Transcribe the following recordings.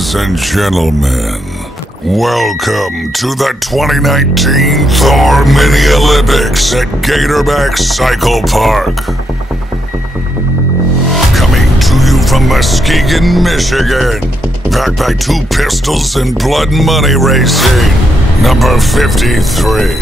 Ladies and gentlemen, welcome to the 2019 Thor Mini Olympics at Gatorback Cycle Park. Coming to you from Muskegon, Michigan, backed by two pistols and blood money racing. Number 53,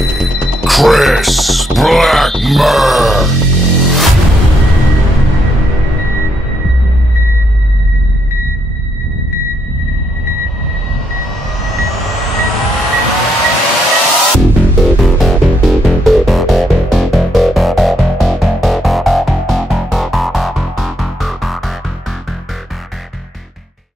Chris Blackmer.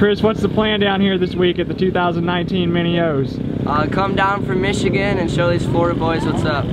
Chris, what's the plan down here this week at the 2019 Mini O's? Uh, come down from Michigan and show these Florida boys what's up.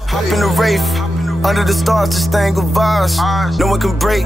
Hop in the Wraith, under the stars, this thing of ours. No one can break.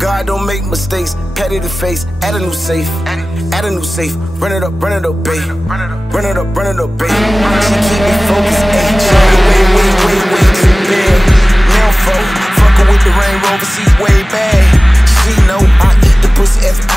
God don't make mistakes. Patty the face, add a new safe, add a new safe. Run it up, run it up, babe. Run it up, run it up, babe. She keep me focused, ayy. She wait, wait, wait, wait, too bad. Now folk, fucking with the Range Rover, she's way back.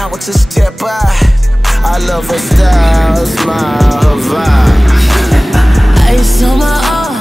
Every hour to step by. I love her style, smile, her vibe. Ice on my arm,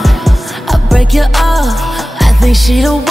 I break it off. I think she the one,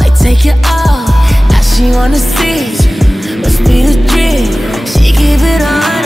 like take it off. Now she wanna see, must be the dream. She keep it on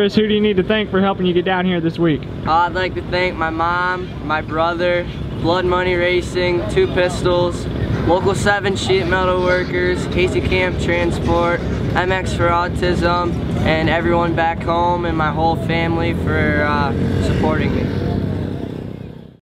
Chris, who do you need to thank for helping you get down here this week? Uh, I'd like to thank my mom, my brother, Blood Money Racing, Two Pistols, Local 7 Sheet Metal Workers, Casey Camp Transport, MX for Autism, and everyone back home and my whole family for uh, supporting me.